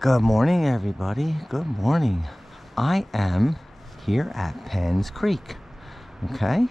Good morning, everybody. Good morning. I am here at Penns Creek. Okay,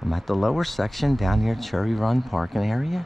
I'm at the lower section down near Cherry Run parking area,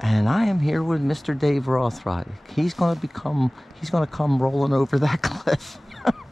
and I am here with Mr. Dave Rothrock. He's going to become, he's going to come rolling over that cliff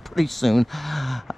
pretty soon.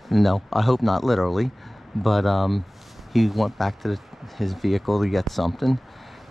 No, I hope not literally, but um, he went back to the, his vehicle to get something,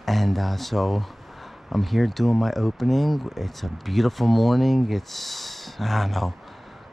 and uh, so I'm here doing my opening. It's a beautiful morning. It's, I don't know,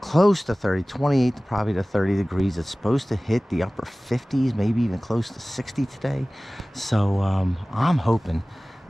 close to 30, 28 to probably to 30 degrees. It's supposed to hit the upper 50s, maybe even close to 60 today. So um, I'm hoping.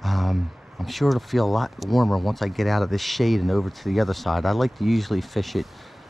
Um, I'm sure it'll feel a lot warmer once I get out of this shade and over to the other side. I like to usually fish it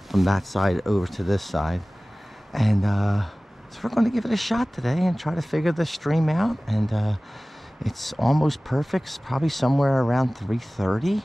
from that side over to this side. And uh, so we're going to give it a shot today and try to figure the stream out. And uh, it's almost perfect. It's probably somewhere around 330.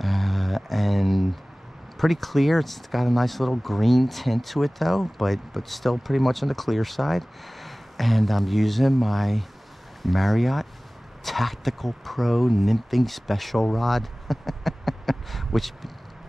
Uh, and pretty clear. It's got a nice little green tint to it though, but, but still pretty much on the clear side. And I'm using my Marriott Tactical Pro Nymphing Special Rod, which,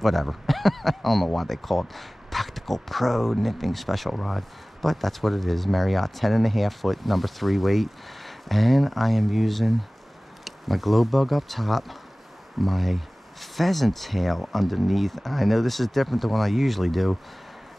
whatever. I don't know why they call it Tactical Pro Nymphing Special Rod, but that's what it is. Marriott 10 and a half foot, number three weight. And I am using my glow bug up top, my pheasant tail underneath. I know this is different than what I usually do.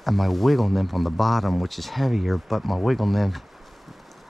And my wiggle nymph on the bottom, which is heavier, but my wiggle nymph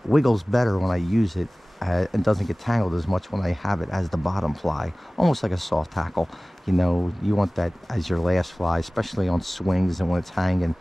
wiggles better when I use it uh, and doesn't get tangled as much when I have it as the bottom fly. Almost like a soft tackle. You know, you want that as your last fly, especially on swings and when it's hanging.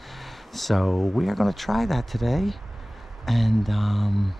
So we are going to try that today. And um,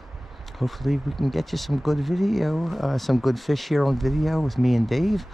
hopefully we can get you some good video, uh, some good fish here on video with me and Dave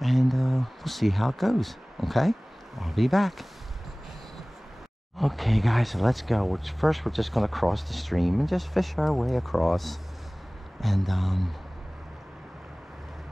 and uh, we'll see how it goes okay? I'll be back. Okay guys so let's go. First we're just going to cross the stream and just fish our way across and um,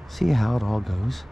see how it all goes.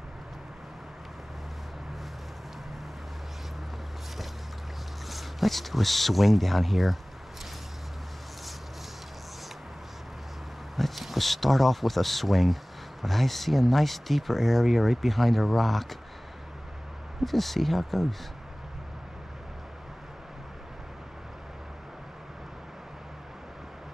Let's do a swing down here let's start off with a swing but I see a nice deeper area right behind a rock. Let's just see how it goes.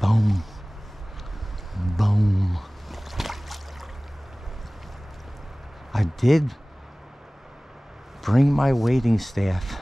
Boom. Boom. I did bring my wading staff.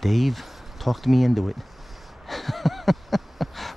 Dave talked me into it.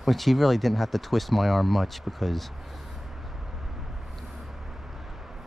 Which he really didn't have to twist my arm much because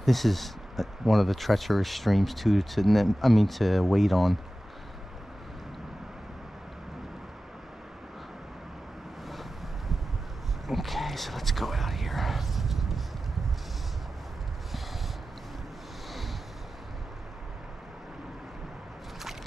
this is uh, one of the treacherous streams too to I mean to wait on. Okay, so let's go out here.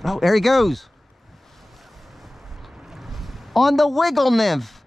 Oh, there he goes on the wiggle nymph.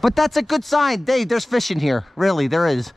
but that's a good sign. Dave, there's fish in here. Really, there is.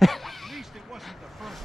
Well,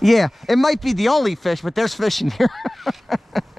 yeah, it might be the only fish, but there's fish in here.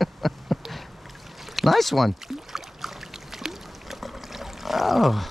nice one. Oh,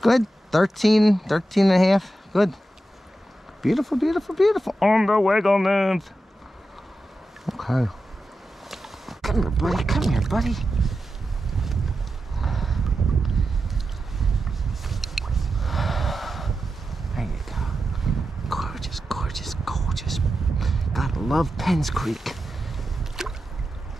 good. 13, 13 and a half. Good. Beautiful, beautiful, beautiful. On the wiggle nymph. Okay. Come here, buddy. Come here, buddy. There you go. Gorgeous, gorgeous, gorgeous. Gotta love Penns Creek.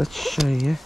Let's show you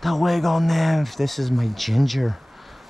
the wiggle nymph. This is my ginger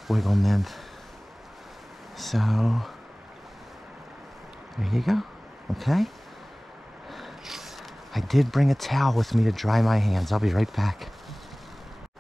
wiggle nymph. So, there you go. Okay. I did bring a towel with me to dry my hands. I'll be right back.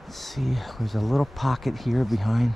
Let's see, there's a little pocket here behind.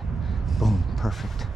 Boom, perfect.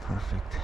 Perfect.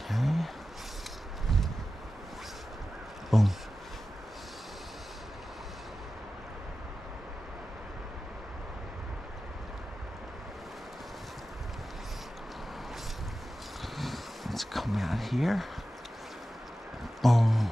Okay. Boom. Come out here. Boom.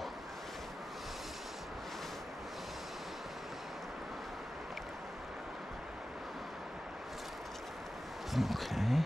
Okay.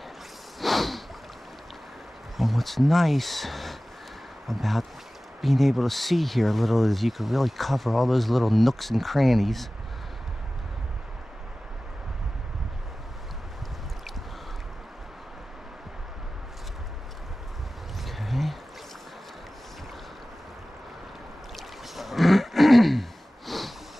And what's nice about being able to see here a little is you can really cover all those little nooks and crannies. Okay.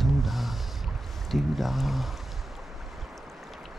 Doo-dah, doo-dah.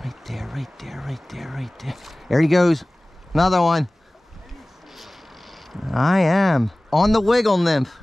Right there, right there, right there, right there. There he goes. Another one. I am. On the wiggle nymph.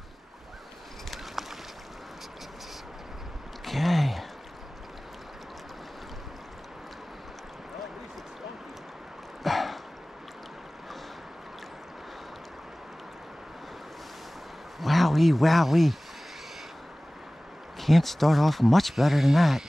Okay. Wowee, wowee. Can't start off much better than that.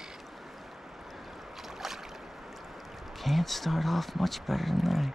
Can't start off much better than that.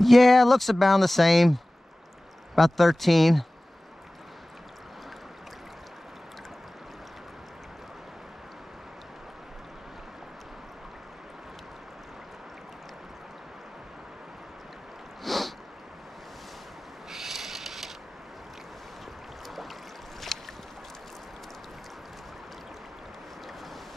Yeah, looks about the same. About 13.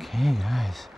Okay, guys.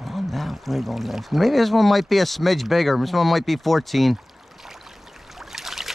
On that wiggle nymph. Maybe this one might be a smidge bigger. This one might be 14.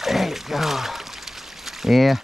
There you go. Yeah.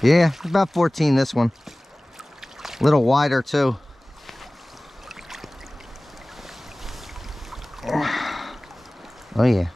Yeah, about 14 this one. A little wider too. Oh yeah.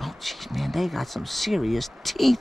Oh, jeez, man, they got some serious teeth.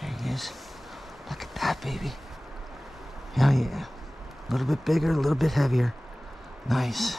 There he is. Look at that, baby. Oh, yeah. A little bit bigger, a little bit heavier. Nice.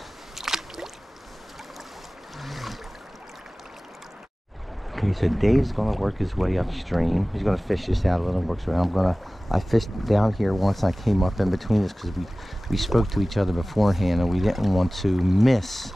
Okay, so Dave's gonna work his way upstream. He's gonna fish this out a little works around. I'm gonna, I fished down here once I came up in between this because we, we spoke to each other beforehand and we didn't want to miss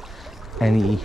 any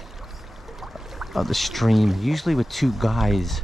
of the stream. Usually with two guys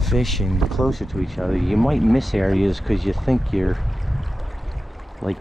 fishing closer to each other, you might miss areas because you think you're like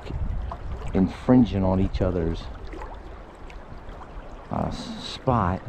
infringing on each other's uh, spot.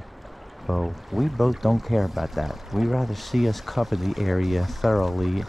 We both don't care about that. We rather see us cover the area thoroughly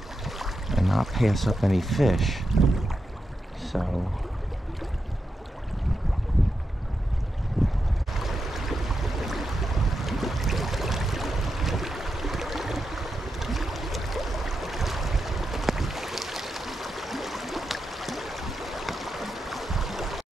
and not pass up any fish. So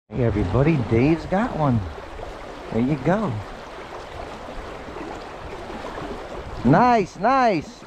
Hey everybody, Dave's got one. There you go. Nice, nice.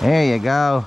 There you go.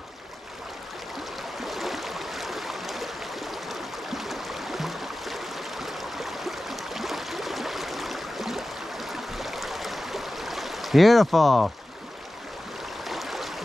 Beautiful.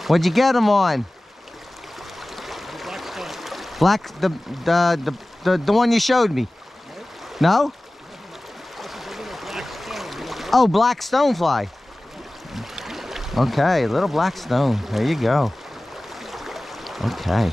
What'd you get them on? Black, the, the, the, the, the one you showed me. No? Oh, black stonefly. Okay, little black stone. There you go. Okay.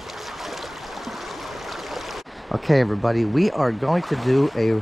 Okay, everybody, we are going to do a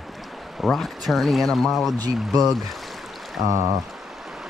rock turning entomology bug uh,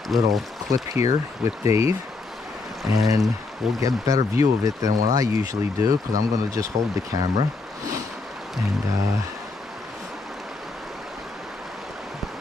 little clip here with Dave. And we'll get a better view of it than what I usually do because I'm going to just hold the camera. And uh,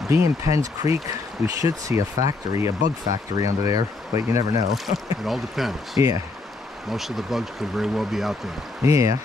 being Penns Creek, we should see a factory, a bug factory under there, but you never know. It all depends. yeah, Most of the bugs could very well be out there. yeah.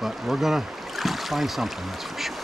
But we're gonna find something, that's for sure.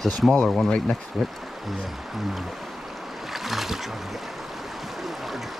It's a smaller one right next to it. Yeah, I know. I'm just trying to get.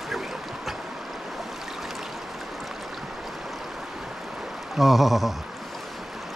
There we go. Oh,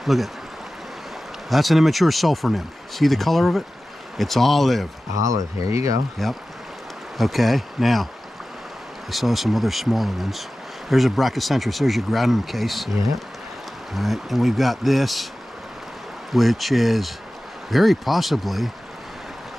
look at That's an immature sulfur nymph. See the color of it? It's olive. Olive, here you go. Yep. Okay, now, I saw some other smaller ones. There's a Brachycentrus. There's your grannom case. Yeah. All right, and we've got this, which is very possibly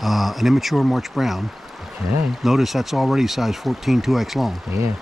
uh, an immature March Brown. Okay. Notice that's already size 14, 2x long, Yeah.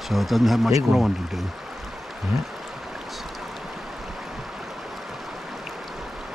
so it doesn't have much Big one. growing to do. Yeah.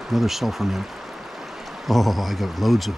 Another sulfur nymph. Oh, I got loads of,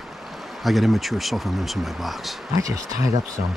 I got immature sulfur nymphs in my box. I just tied up some.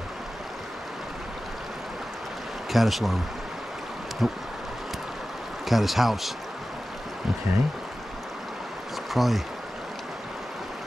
Caddis larva. Nope. Caddis house. Okay. Probably,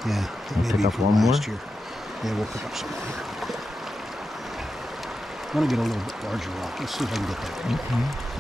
yeah, maybe pick up one more? year. Yeah, we'll pick up some more. I'm gonna get a little bit larger rock. Let's see if I can get that. Mm-hmm.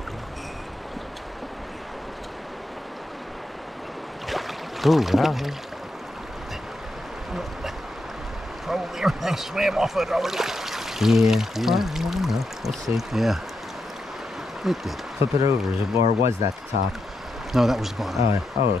Okay. Oh, wow. Probably everything swam off it already. Yeah. Yeah. Well, you never know. We'll see. Yeah. It did. Flip it over, or was that the top? No, that was the bottom. Oh, oh.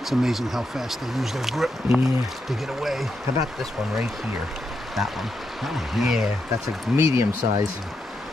It's amazing how fast they use their grip Yeah. to get away. How about this one right here? That one. That one, Yeah, that's a medium size.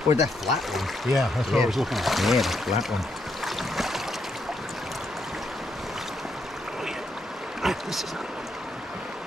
Or that flat one. Yeah, that's what I was looking at. Yeah, the flat one. Oh yeah. This is not.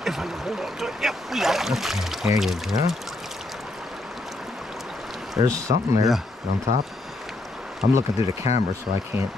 If I can hold on to it. Yep, we got There you go. There's something there on top. I'm looking through the camera, so I can't.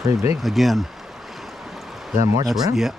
Pretty big. Again. Is that March that's yeah,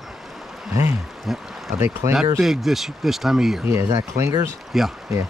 Man. Yep. Are they clingers? big this this time of year. Yeah, is that clingers? Yeah. Yeah.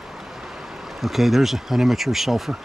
Okay, there's an immature sulfur.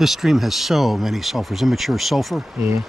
This stream has so many sulfurs. Immature sulfur. Yeah.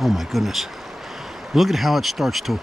Oh my goodness. Look at how it starts to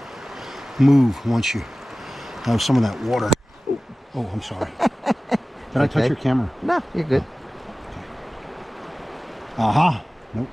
move once you have some of that water. Oh, oh I'm sorry. Did I touch your camera? No, you're good. Aha. Nope.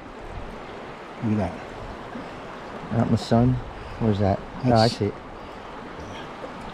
Look at that. Out in the sun. Where's that? Oh, I see it.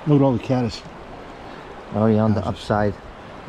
Look at all the caddis. Oh, yeah, on the upside.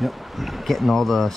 Yep. Getting all the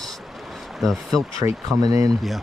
the filtrate coming in. Yeah.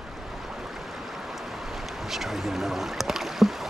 Let's try to get another one.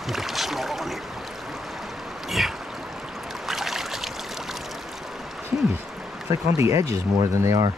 Look at the small one here. Yeah. Jeez. It's like on the edges more than they are.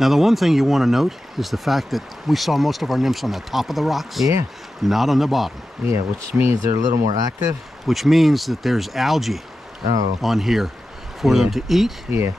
Now the one thing you want to note is the fact that we saw most of our nymphs on the top of the rocks, Yeah. not on the bottom, Yeah, which means they're a little more active. which means that there's algae Oh, on here for them to eat yeah.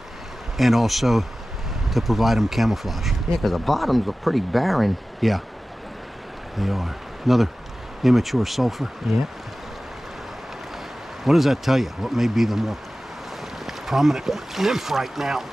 and also to provide them camouflage. Yeah, because the bottoms are pretty barren. Yeah, they are. Another immature sulfur. Yeah. What does that tell you? What may be the more prominent nymph right now?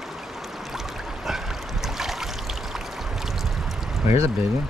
There's a big one.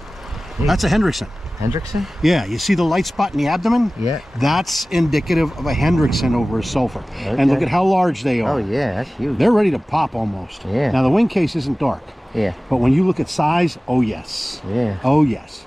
That's a Hendrickson. Hendrickson? Yeah, you see the light spot in the abdomen? Yeah. That's indicative of a Hendrickson over a sulfur. And look at how large they are. Oh, yeah, that's huge. They're ready to pop almost. Yeah. Now the wing case isn't dark, Yeah. but when you look at size, oh yes. Yeah. Oh yes.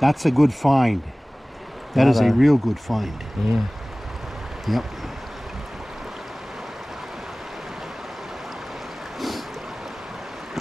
That's a good find. That Not is a a- real good find. Yeah. Yep.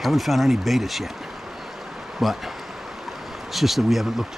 Haven't found any Baetis yet, but It's just that we haven't looked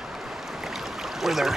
where their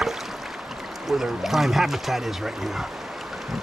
where their prime habitat is right now.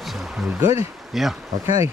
So We good? yeah, Okay.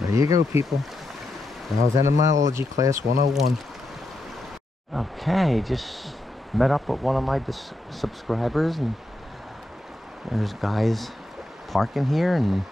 There you go, people. That was Entomology Class 101. Okay, just met up with one of my dis- subscribers and there's guys parking here and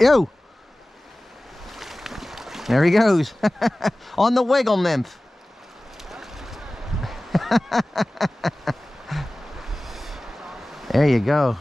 Yo! There he goes. On the wiggle nymph. there you go.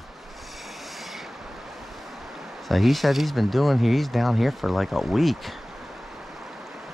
So he said he's been doing here, he's down here for like a week.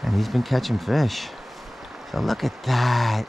And he's been catching fish. So look at that.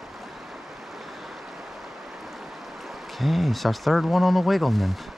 Okay, it's our third one on the wiggle nymph.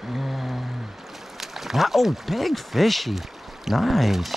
Mm. Ah, oh, big fishy. Nice.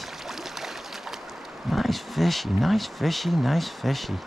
Nice fishy, nice fishy, nice fishy.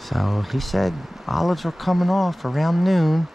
So he said olives were coming off around noon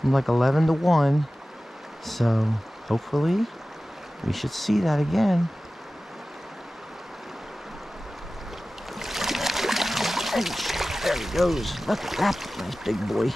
from like 11 to 1. So hopefully we should see that again. There he goes. Look at that nice big boy.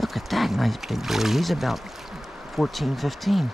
Look at that nice big boy. He's about 14, 15.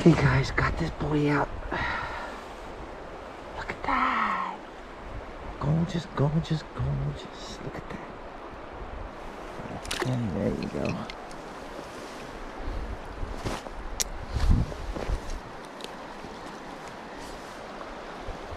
Okay guys, got this boy out. Look at that. Gorgeous, gorgeous, gorgeous. Look at that. Okay, there you go.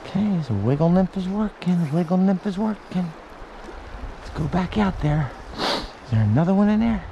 Okay, so wiggle nymph is working. Wiggle nymph is working. Let's go back out there. Is there another one in there?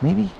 Maybe?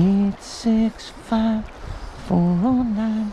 Eight six five four oh nine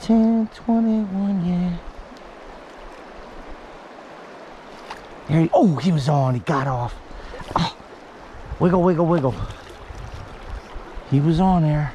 ten twenty one yeah. There he, oh he was on, he got off. Oh, wiggle wiggle wiggle. He was on there.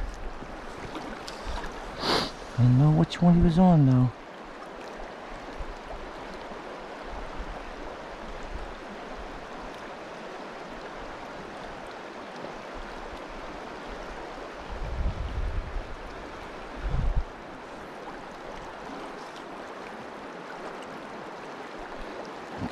I don't know which one he was on though.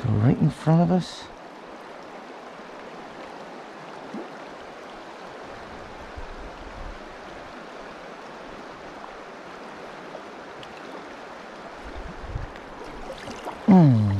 Go right Hmm.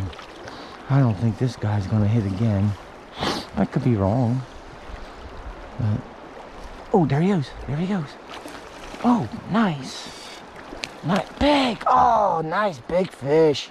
I don't think this guy's gonna hit again. I could be wrong. But oh, there he goes. There he goes. Oh, nice. Nice, big. Oh, nice big fish.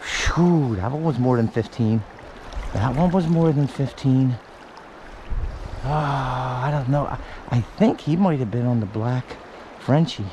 Phew, that one was more than 15. That one was more than 15. Ah, I don't know. I, I think he might have been on the black Frenchie.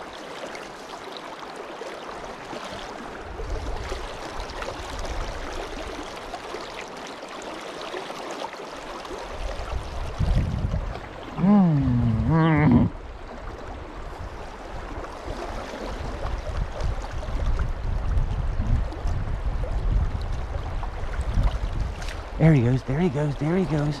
There he goes, there he goes, there he goes.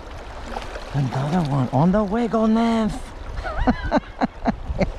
Another one on the wiggle nymph.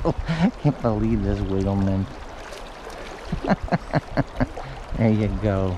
I can't believe this wiggle nymph. there you go.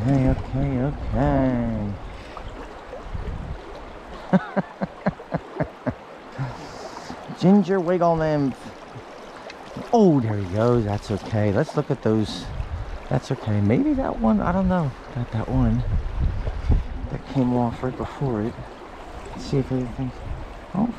Okay, okay, okay. Ginger wiggle nymph. Oh, there he goes. That's okay. Let's look at those. That's okay. Maybe that one. I don't know. Not that one. That came off right before it. Let's see if anything. Oh.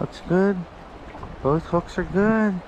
Looks good. Both hooks are good.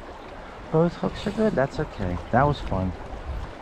Both hooks are good. That's okay. That was fun.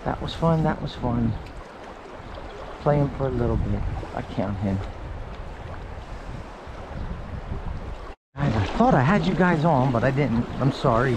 That was fun. That was fun. Playing for a little bit. I count him. I thought I had you guys on, but I didn't. I'm sorry.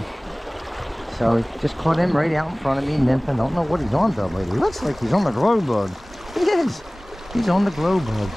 So just caught him right out in front of me, nymphing. Don't know what he's on though, lady. He looks like he's on the glow bug. He is. He's on the glow bug.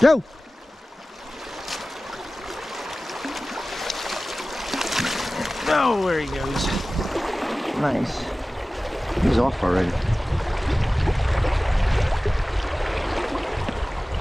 Go! Oh, where he goes. Nice. He's off already.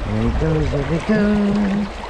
There he goes, there he goes.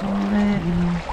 Already.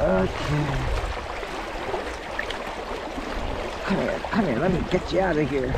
Okay. Come here, come here, let me get you out of here.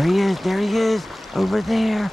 There he is, there he is, over there.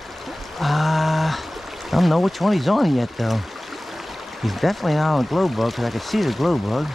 Uh, I don't know which one he's on yet though. He's definitely not on a glow bug because I can see the glow bug.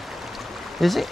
Is he?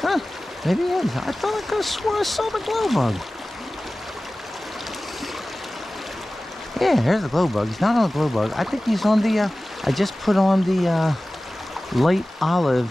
Huh, maybe he is. I thought I could have swore I saw the glow bug. Yeah, there's the glow bug. He's not on the glow bug. I think he's on the, uh, I just put on the uh, light olive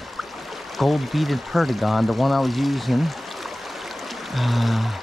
gold beaded perdigon, the one I was using uh,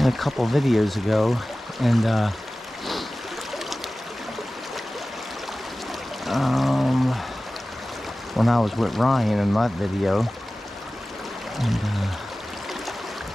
in a couple videos ago. And uh, um, when I was with Ryan in that video. And uh,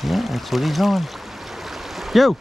yeah, that's what he's on. Yo!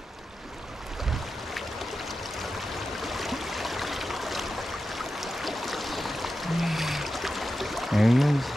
There he is.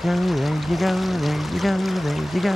There you go, there you go, there you go, there you go.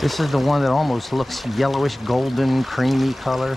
This is the one that almost looks yellowish, golden, creamy color.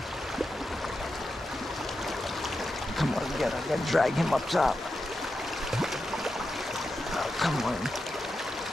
Come on, get I gotta drag him up top. Oh, come on.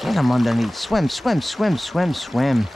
Get him underneath. Swim, swim, swim, swim, swim.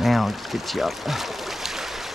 Now, get you up.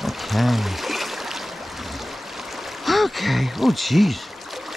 Okay. Okay. Oh, jeez.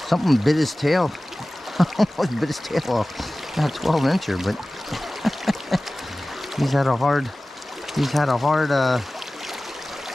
Something bit his tail. what bit his tail off? Not a 12 incher, but he's had a hard, he's had a hard, uh,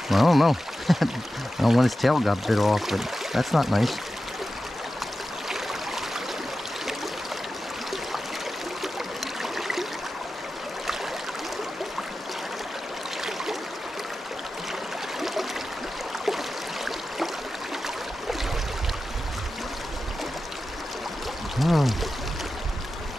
I don't know. I don't when his tail got bit off, but that's not nice.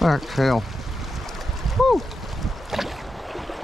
Oh, that tail. Woo.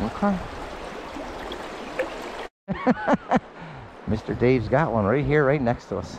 Okay. Mr. Dave's got one right here, right next to us.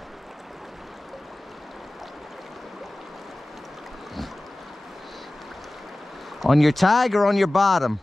On your tag or on your bottom?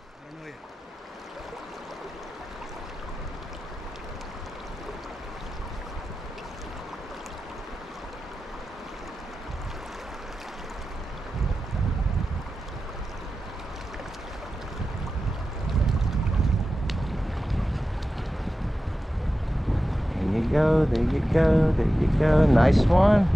Go, there you go, there you go. Nice one.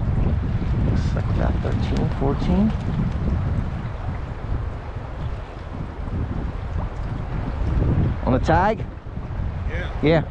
Looks like about 13, 14. On the tag? Yeah. Yeah.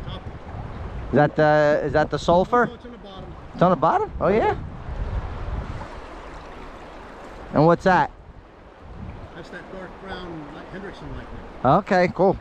Is that the is that the sulfur? No, it's on the bottom. It's on the bottom? Oh yeah. And what's that? That's that dark brown like Hendrickson lightning. Okay, cool.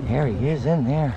There he is in there.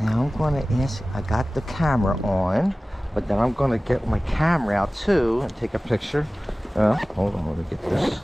Now I'm going to ask, I got the camera on, but then I'm going to get my camera out too and take a picture. Uh, hold on, let me get this.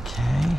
Okay.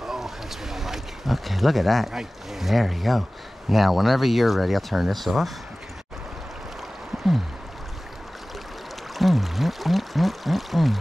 Oh, that's what I like. Okay, look at that. Right there. There you go. Now, whenever you're ready, I'll turn this off. Hmm. Mm, mm, mm, mm, mm, mm.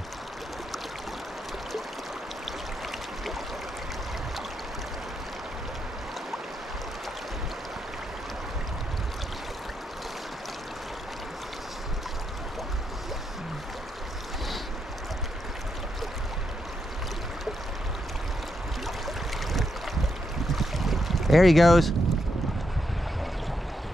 There he goes.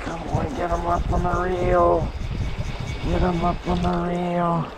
Come on, get him up on the reel. Get him up on the reel.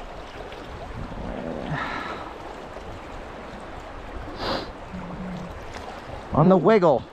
On the wiggle.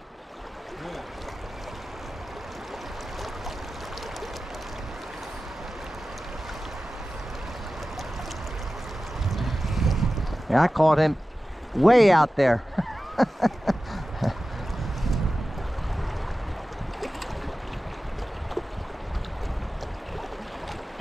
Yeah, I caught him way out there.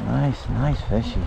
nice, nice fishy.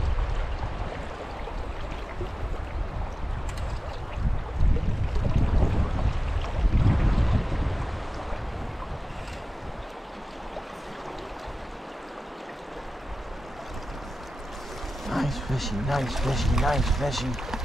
Nice fishy, nice fishy, nice fishy.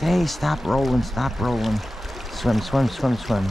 Stay, stop rolling, stop rolling. Swim, swim, swim, swim.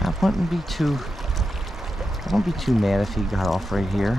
I wouldn't be too, I wouldn't be too mad if he got off right here.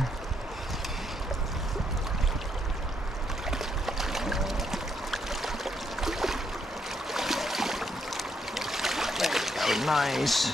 Nice.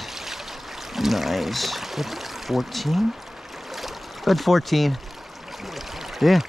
Nice. Good 14? Good 14. Yeah.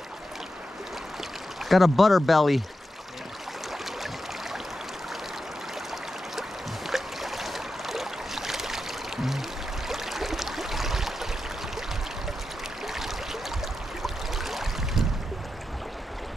Got a butter belly.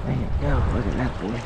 There you go. Look at that boy.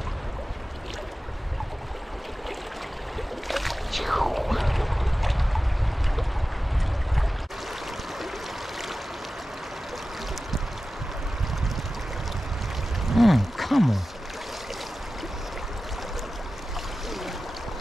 Hmm, come on.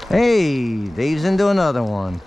Hey, Dave's into another one.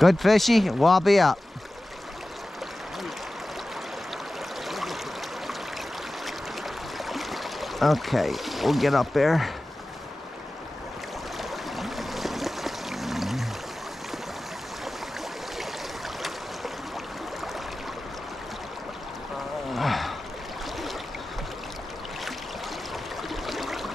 Good fishy? Well, up. Okay, we'll get up there.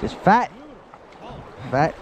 Just fat. Fat.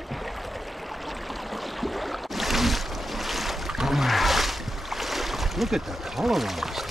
Look at the color on this.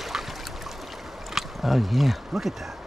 Oh yeah, Look at that.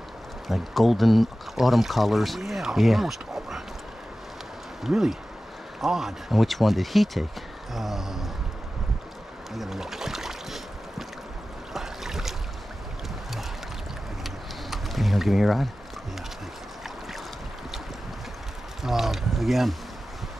like golden autumn colors. Yeah, Yeah. almost really odd. And which one did he take? Uh, I gotta look. You gonna give me a rod? Yeah, thanks. Uh, again,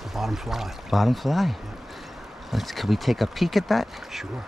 the bottom fly. Bottom fly. Let's. Can we take a peek at that? Sure.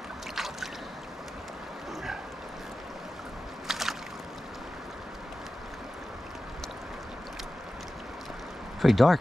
Pretty dark.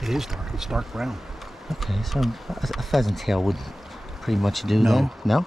It is dark. It's dark brown. Okay, so a, pheasant tail would pretty much do No. then. No.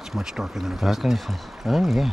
It's much darker than a pheasant. pheasant. Oh yeah.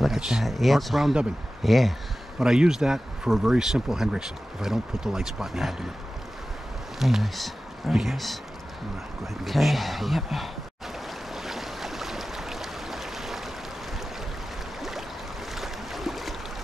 Look That's at that. Yeah. dark brown dubbing. Yeah. But I use that for a very simple Hendrickson if I don't put the light spot in the abdomen. Very nice. Very Yeah. nice. Go ahead and get Okay, a shot yep.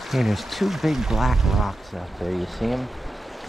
Okay, there's two big black rocks out there. You see them?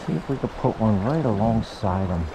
See if we could put one right alongside them.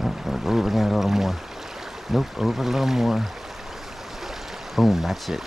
Nope, gotta go over there a little more. Nope, over a little more. Boom, that's it.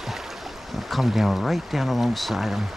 I'll come down right down alongside them.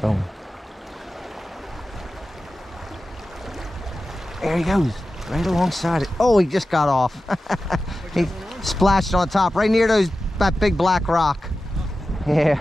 Boom. There he goes, right alongside it. Oh, he just got off. he splashed on top, right near those that big black rock. Yeah.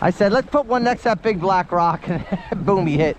I said, let's put one next to that big black rock, and boom, he hit.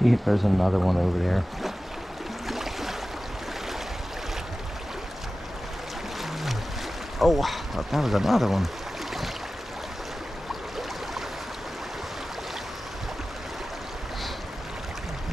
See if there's another one over there. Oh, that was another one.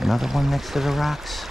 Another one next to the rocks.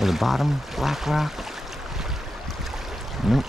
Or the bottom black rock. Nope.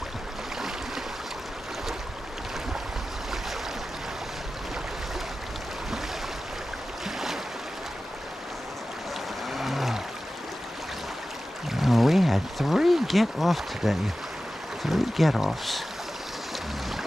Oh, we had three get off today. Three get offs.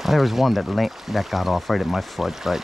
Well, there was one that that got off right at my foot, but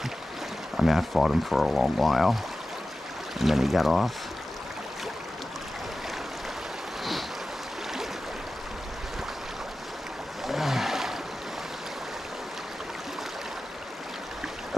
I mean I fought him for a long while, and then he got off.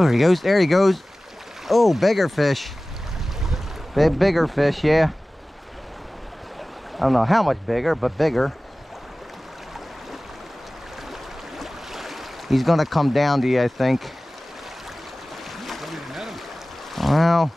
There he goes. There he goes. Oh, bigger fish. Big, bigger fish, yeah. I don't know how much bigger, but bigger. He's gonna come down to you, I think. Well,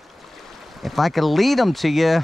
if I could lead him to you,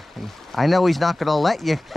I know he's not gonna let you.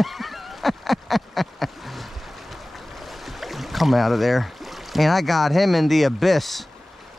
come out of there. Man, I got him in the abyss,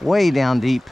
way down deep.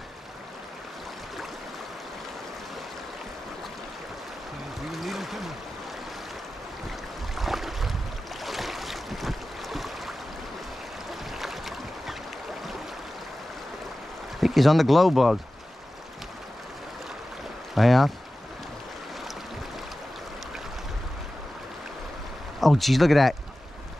I think he's on the glow bug. Oh, yeah. Oh, geez, look at that.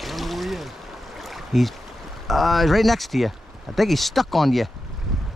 I don't know where he is. He's uh, he's right next to you. I think he's stuck on you.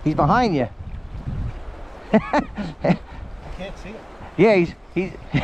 He's behind you. I can't see it. Yeah, he's he's.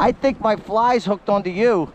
I think my fly's hooked onto you.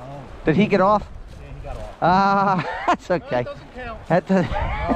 Oh, Did he get off? yeah, he got off. Ah, that's okay. That doesn't count.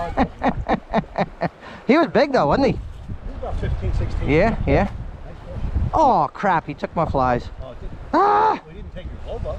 That he was big though, wasn't he? He was about 15, 16. Yeah, yeah. Nice. Oh crap! He took my flies. Oh, didn't, Ah, well, he didn't take your glow bug.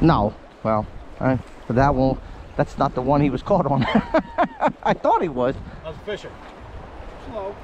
no. Well, I, but that won't. That's not the one he was caught on. I thought he was. How's the fishing? Slow.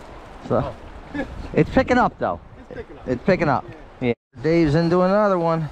So oh. it's picking up though. It's picking up. It's picking up. Yeah. Dave's into another one.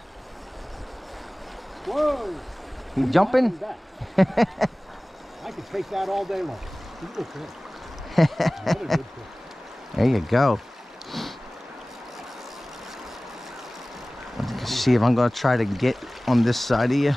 Whoa. He jumping? I could take that all day long. He's a good fish. Another good fish. There you go. Let's see if I'm gonna try to get on this side of you.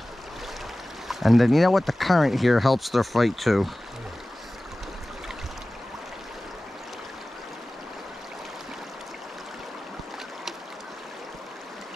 And then you know what? The current here helps their fight too.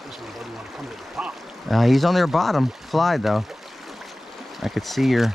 This one doesn't want to come to the top. Uh, he's on their bottom fly though. I could see your.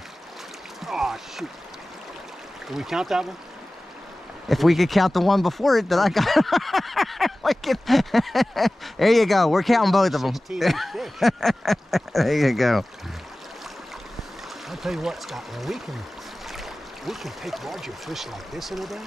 Oh, shoot. Can we count that one? If we could count the one before it that I got. There you go. We're counting both of them. 16 inch fish. There you go. I'll tell you what, Scott, we can, we can take larger fish like this in a day.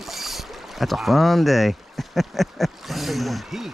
That's a fun day. I'll tell you what, he,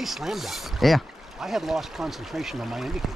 he slammed that. Yeah. I had lost concentration on my indicator.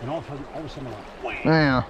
And all of a sudden, all of a sudden, I'm like, wham!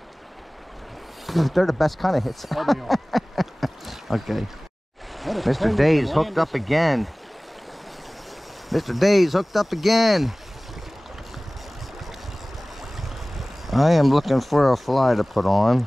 Yeah. They're the best kind of hits. Oh. Okay. Mr. Dave's hooked up again. Mr. Dave's hooked up again. I am looking for a fly to put on.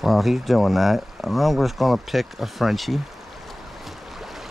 While he's doing that, I'm just gonna pick a Frenchie.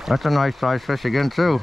That's a nice size fish again too.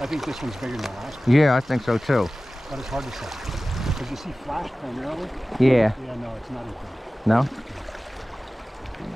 I think this one's bigger than the last one, Yeah, I think so too. but it's hard to say. Did you see flash primarily? Yeah. Yeah, no, it's not anything. No?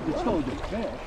It's still a good fish.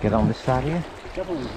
Get on this side here. Definitely.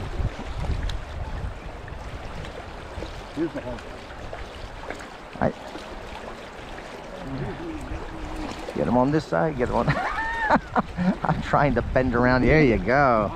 Here's the head. I get him on this side. Get him on. I'm trying to bend around. There you go.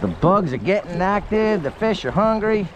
The bugs are getting active. The fish are hungry.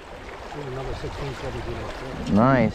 Another 16, 17. Nice.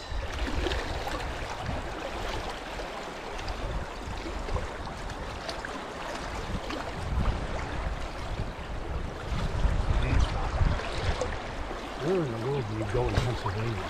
Where in the world do you go in Pennsylvania?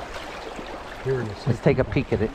Here in the Let's take a peek at it.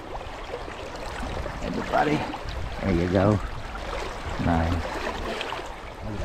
Everybody. There you go. Nice.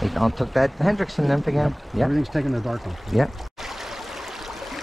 They don't took that Hendrickson nymph again. Yep. Everything's taken the dark one. Yep.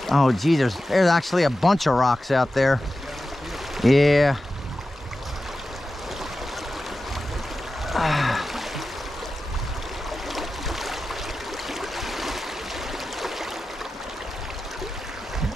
Oh, geez, there's, there's actually a bunch of rocks out there. Yeah.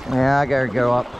Yeah, I gotta go up.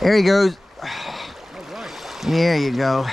There he goes. There you go.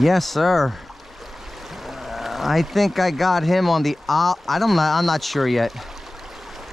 Yes, sir. Uh, I think I got him on the ol- I don't know. I'm not sure yet.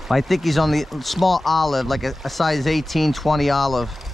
I think he's on the small olive, like a, a size 18, 20 olive.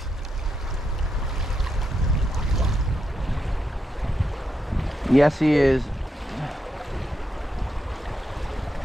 Yes, he is.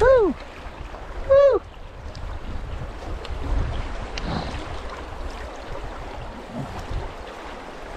Woo! Woo!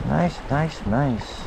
Nice, nice, nice.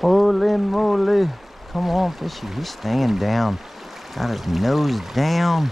Holy moly. Come on, fishy. He's staying down. Got his nose down.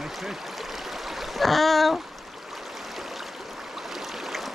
Nice fish. Oh.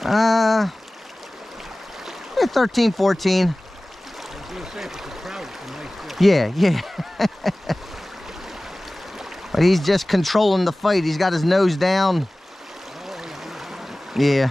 Uh, yeah, 13, 14. I was going to say, if it's a trout, it's a nice. Yeah, yeah. but he's just controlling the fight. He's got his nose down. Yeah.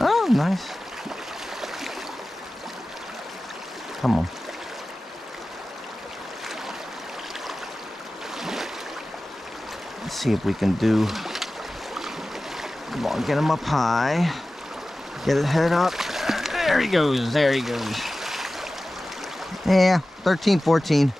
Oh, nice. Come on. Let's see if we can do. Come on, get him up high. Get his head up. There he goes. There he goes. Yeah, 13, 14.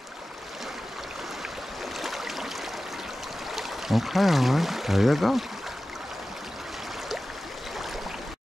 Okay, all right. There you go.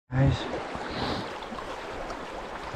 Guys.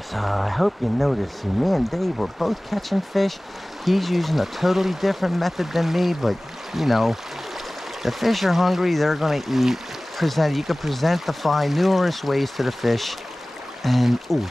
So I hope you noticed, me and Dave were both catching fish. He's using a totally different method than me, but you know, the fish are hungry, they're gonna eat. Present, you can present the fly numerous ways to the fish. And, ooh,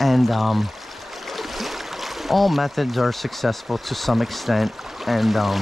and um, all methods are successful to some extent and um,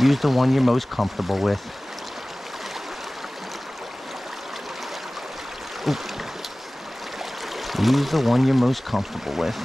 use the one you're most comfortable with. Oop. Use the one you're most comfortable with.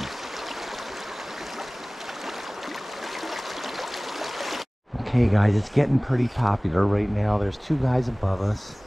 Okay guys, it's getting pretty popular right now. There's two guys above us.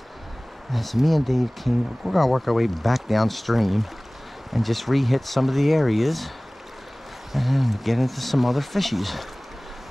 As me and Dave came, we're gonna work our way back downstream and just re-hit some of the areas and get into some other fishies.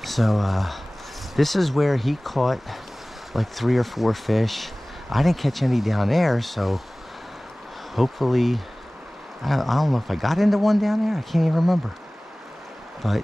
So uh, this is where he caught like three or four fish. I didn't catch any down there, so hopefully, I, I don't know if I got into one down there. I can't even remember. But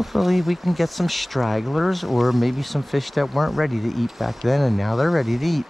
hopefully we can get some stragglers or maybe some fish that weren't ready to eat back then and now they're ready to eat.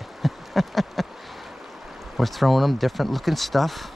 We're throwing them different looking stuff.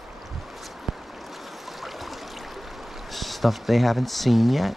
Stuff they haven't seen yet.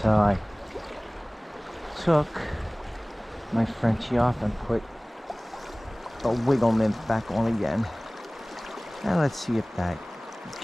So I took my Frenchie off and put the wiggle nymph back on again. And let's see if that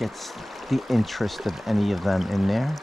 gets the interest of any of them in there.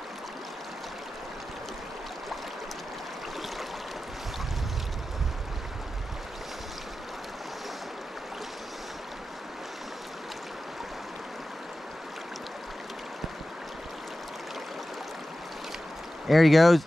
There he goes.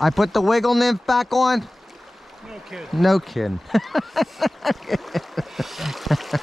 I put the wiggle nymph back on. No kidding. No kidding.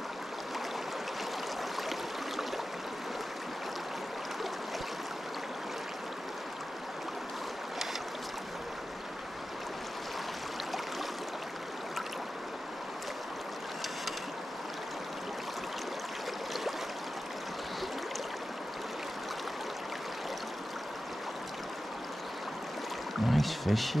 Nice fishy.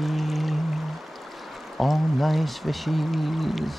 All nice fishies.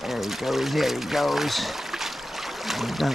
There he goes. There he goes. There he goes. We got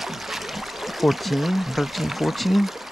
14, 13, 14.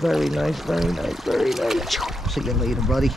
Very nice, very nice, very nice. See you later, buddy.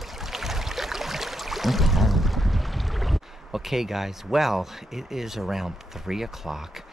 Okay, guys. Well, it is around 3 o'clock.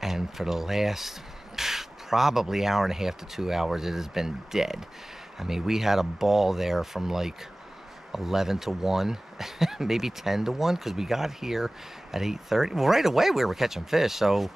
And for the last probably hour and a half to two hours, it has been dead. I mean, we had a ball there from like 11 to 1 maybe 10 to 1 because we got here at 8.30 well right away we were catching fish so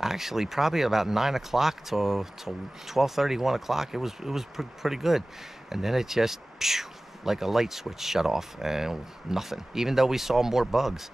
actually probably about 9 o'clock to, to 12.30 1 o'clock it was it was pre- pretty good and then it just phew, like a light switch shut off and nothing even though we saw more bugs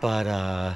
but uh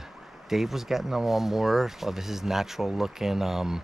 dave was getting them on more of his natural looking um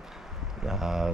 uh, uh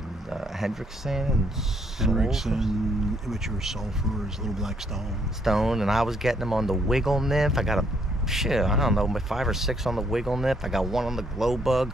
hendrickson and sulfur- Hendrickson, immature sulfurs, little black stone. stone and I was getting them on the wiggle nymph. I got a shit, I don't know, my five or six on the wiggle nymph. I got one on the glow bug,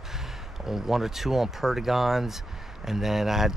one or two on perdigons, and then I had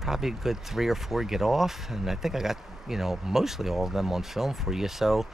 probably a good three or four get off, and I think I got you know mostly all of them on film for you. So,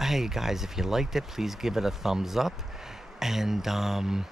hey guys, if you liked it, please give it a thumbs up, and um,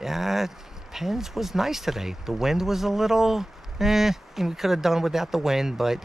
yeah, Penns was nice today. The wind was a little, eh, and we could have done without the wind, but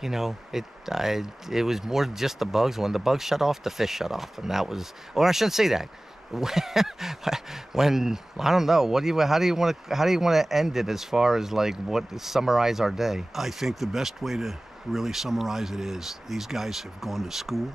you know, it I, it was more just the bugs. When the bugs shut off, the fish shut off, and that was, or I shouldn't say that. when I don't know, what do you, how do you want to, how do you want to end it as far as like what summarize our day? I think the best way to really summarize it is these guys have gone to school,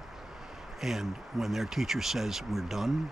and when their teacher says we're done,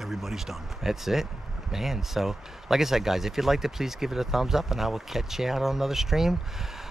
everybody's done. That's it, man. So, like I said, guys, if you liked it, please give it a thumbs up, and I will catch you out on another stream.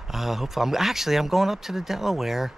Uh, hopefully, I'm actually I'm going up to the Delaware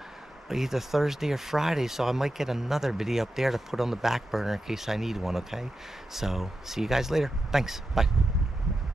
either Thursday or Friday, so I might get another video up there to put on the back burner in case I need one. Okay, so see you guys later. Thanks. Bye.